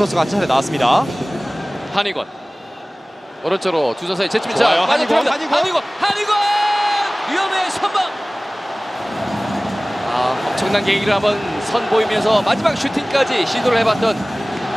선수가 한 차례 나왔습니다. 한의권 오른쪽으로 두 선수의 제침이 좋아요. 자 한의권, 빠져들어갑니다. 한의권. 한의권 한의권 위험해 선방 아 엄청난 개인기를 한번 선보이면서 마지막 슈팅까지 시도를 해봤던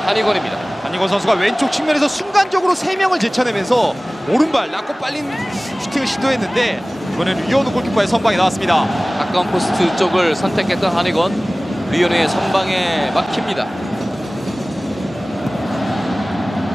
한의권입니다 한의권 선수가 왼쪽 측면에서 순간적으로 세 명을 제쳐내면서 오른발 낮고 빠른 슈팅을 시도했는데 이번에는 유현우 골키퍼의 선방이 나왔습니다. 가까운 포스트 쪽을 선택했던 한의권 리오네의 선방에 막힙니다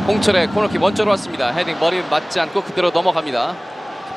홍철의 코너킥 먼저로 왔습니다. 헤딩 머리 맞지 않고 그대로 넘어갑니다.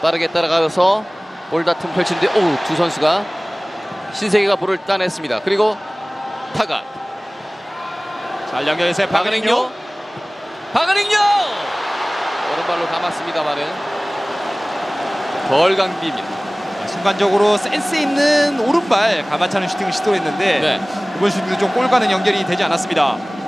빠르게 따라가서 볼 다툼 펼치는데 오두 선수가 신세계가 볼을 따냈습니다. 그리고 타가. 잘 연결해서 박은행요. 박은행요! 오른발로 감았습니다만은. 덜 강비입니다. 순간적으로 센스 있는 오른발 가마차는 슈팅을 시도했는데 네. 이번 슈팅도 좀 골과는 연결이 되지 않았습니다.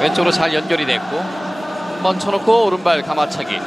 왼쪽으로 잘 연결이 됐고 한번 쳐놓고 오른발 감아차기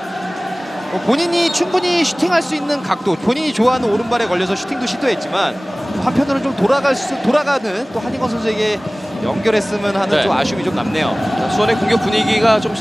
뭐 본인이 충분히 슈팅할 수 있는 각도, 본인이 좋아하는 오른발에 걸려서 슈팅도 시도했지만 한편으로는 좀 돌아갈 수, 돌아가는 또 한희건 선수에게 연결했으면 하는 네. 좀 아쉬움이 좀 남네요. 수원의 공격 분위기가 좀